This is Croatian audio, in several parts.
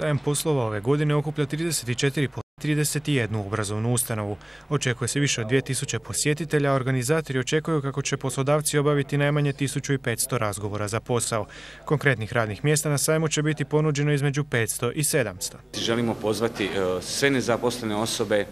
Sajam poslova ove godine okuplja 34 31 obrazovnu ustanovu. Očekuje se više od 2000 posjetitelja, a organizatori očekuju kako će poslodavci obaviti najmanje 1500 razgovora za posao. Konkretnih radnih mjesta na sajmu će biti ponuđeno između 500 i 700. Želimo pozvati e, sve nezaposlene osobe,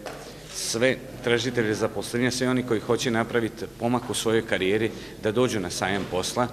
sve tražitelje zaposlenja, sve oni koji hoće napraviti pomak u svojoj karijeri, da dođu na sajam posla,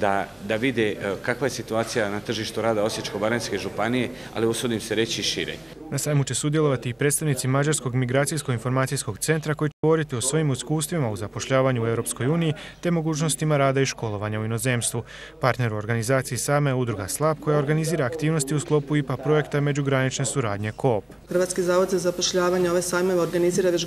da, da vide e, kakva je situacija na tržištu rada Osječko-Baranjske županije, ali usudim se reći šire. Na sajmu će sudjelovati i predstavnici Mađarskog migracijsko-informacijskog centra koji će govoriti o svojim iskustvima u zapošljavanju u Europskoj uniji te mogućnostima rada i školovanja u inozemstvu. Partner u organizaciji same je udruga SLAB koja organizira aktivnosti u sklopu IPA projekta međugranične suradnje KOOP. Hrvatski zavod za zapošljavanje ove sajmeve organizira već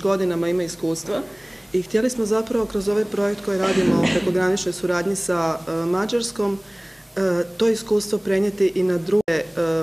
godinama, ima iskustva i htjeli smo zapravo kroz ovaj projekt koji radimo preko graničnoj suradnji sa e, Mađarskom e, to iskustvo prenijeti i na druge e,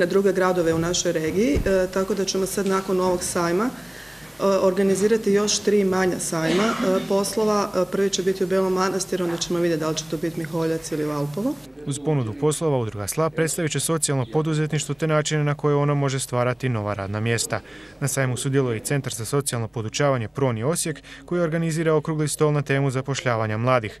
na druge gradove u našoj regiji, tako da ćemo sad nakon ovog sajma E, organizirati još tri manja sajma e, poslova. E, prvi će biti u Belom Manastiru, onda ćemo vidjeti da li će to biti Miholjac ili Valpovo. Uz ponudu poslova Udruga SLA predstavit će socijalno poduzetništvo te načine na koje ono može stvarati nova radna mjesta. Na sajmu sudjeluje i Centar za socijalno podučavanje Proni Osijek koji organizira okrugli stol na temu zapošljavanja mladih,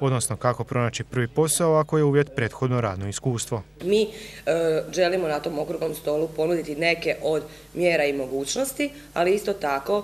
odnosno kako pronaći prvi posao ako je uvjet prethodno radno iskustvo. Mi želimo na tom okruglom stolu ponuditi neke od mjera i mogućnosti, ali isto tako E,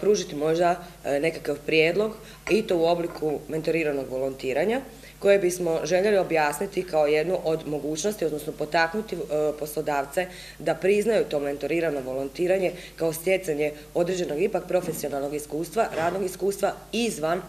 pružiti možda e, nekakav prijedlog i to u obliku mentoriranog volontiranja koje bismo željeli objasniti kao jednu od mogućnosti, odnosno potaknuti e, poslodavce da priznaju to mentorirano volontiranje kao stjecanje određenog ipak profesionalnog iskustva, radnog iskustva izvan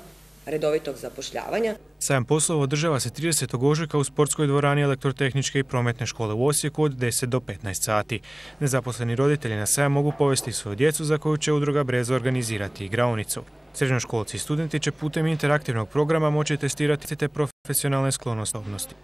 redovitog zapošljavanja. Sajam poslova održava se 30. ožujka u sportskoj dvorani elektrotehničke i prometne škole u Osijeku od 10 do 15 sati. Nezaposleni roditelji na sajam mogu povesti svoju djecu za koju će udruga Breza organizirati igraonicu. Srednjoškolci i studenti će putem interaktivnog programa moći testirati te profesionalne sklonosti.